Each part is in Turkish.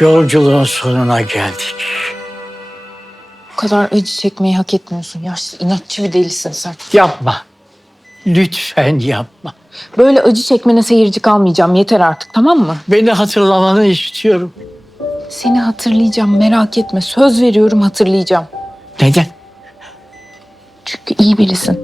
Yolculuğun sonuna geldik. Bu kadar acı çekmeyi hak etmiyorsun. Yaşlı inatçı bir delisin sen. Yapma. Lütfen yapma. Böyle acı çekmene seyirci kalmayacağım. Yeter artık tamam mı? Beni hatırlamanı istiyorum. Seni hatırlayacağım merak etme. Söz veriyorum hatırlayacağım. Neden? Çünkü iyi birisin.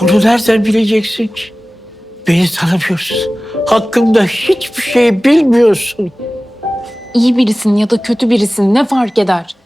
Bunu nereden bileceksin ki? Beni tanımıyorsun. Hakkımda hiçbir şey bilmiyorsun. İyi birisin ya da kötü birisin ne fark eder?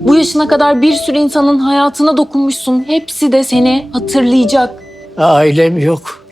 Bu yaşına kadar bir sürü insanın hayatına dokunmuşsun. Hepsi de seni hatırlayacak. Ailem yok.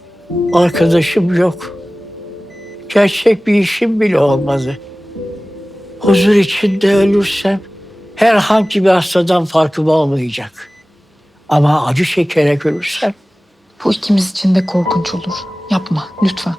Arkadaşım yok. Gerçek bir işim bile olmadı. Huzur içinde ölürsem herhangi bir hastadan farkım olmayacak. Ama acı çekerek ölürsem Bu ikimiz için de korkunç olur. Yapma lütfen.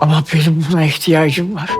ama benim buna ihtiyacım var.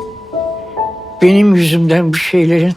Benim yüzümden bir şeylerin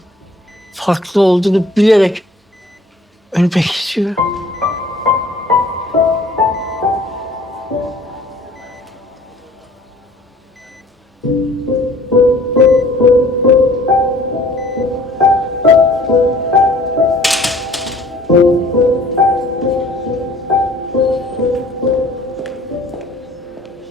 farklı olduğunu bilerek ölmek istiyorum.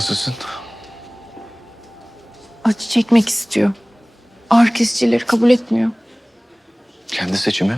Nasılsın? Acı çekmek istiyor. Ağrı kesicileri kabul etmiyor. Kendi seçimi.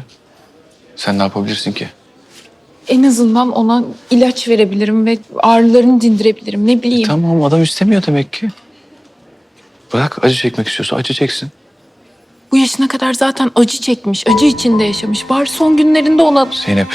Sen ne yapabilirsin ki? En azından ona ilaç verebilirim ve ağrılarını dindirebilirim. Ne bileyim. Tamam adam istemiyor demek ki. Bırak acı çekmek istiyorsa acı çeksin. Bu yaşına kadar zaten acı çekmiş, acı içinde yaşamış. Bari son günlerinde ona... Zeynep.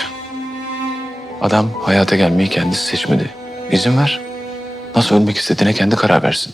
Adam hayata gelmeyi kendisi seçmedi. İzin ver. Nasıl ölmek istediğine kendi karar versin.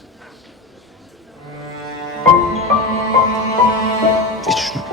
İç şunu.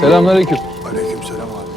Selamünaleyküm.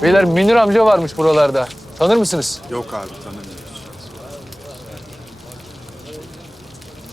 Beyler Münir amca varmış buralarda. Tanır mısınız? Yok abi tanımıyoruz.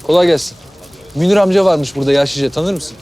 Kolay gelsin. Münir amca varmış burada yaşlıca. Tanır mısın?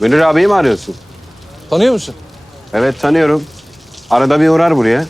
Münir abiyi mi arıyorsun? Tanıyor musun? Evet tanıyorum. Arada bir uğrar buraya.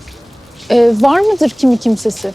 Ee, var mıdır kimi kimsesi?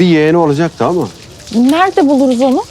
Bir yeğeni olacaktı ama. Nerede buluruz onu?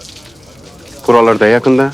Buralarda yakında.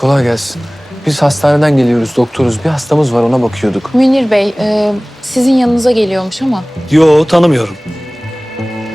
Kolay gelsin. Biz hastaneden geliyoruz, doktoruz. Bir hastamız var, ona bakıyorduk. Münir Bey, e, sizin yanınıza geliyormuş ama Yo tanımıyorum.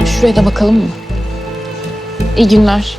şuraya da bakalım mı? İyi günler.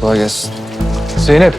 Kolay gelsin. Zeynep.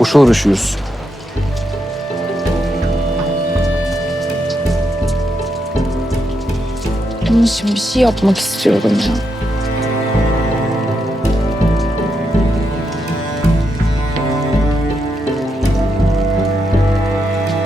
Boşa uğraşıyoruz. Bunun için bir şey yapmak istiyorum ya.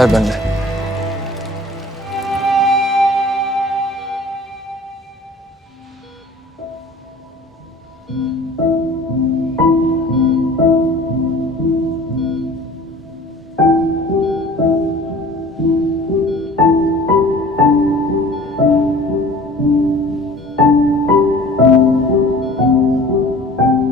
कर बन रहे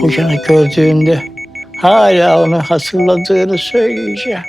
kocanı gördüğümde hala onu hatırladığını söyleyeceğim.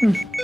Hmm.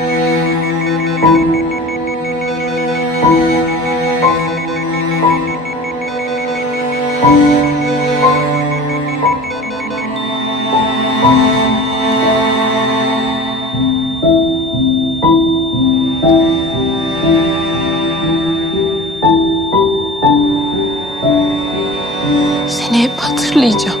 Seni hep hatırlayacağım.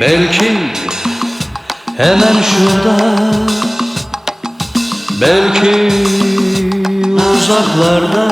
Belki hemen şurada Belki uzaklarda.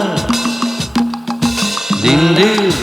Dindir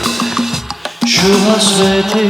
şu hasreti.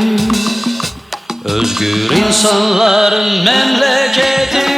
Özgür insanların memleketi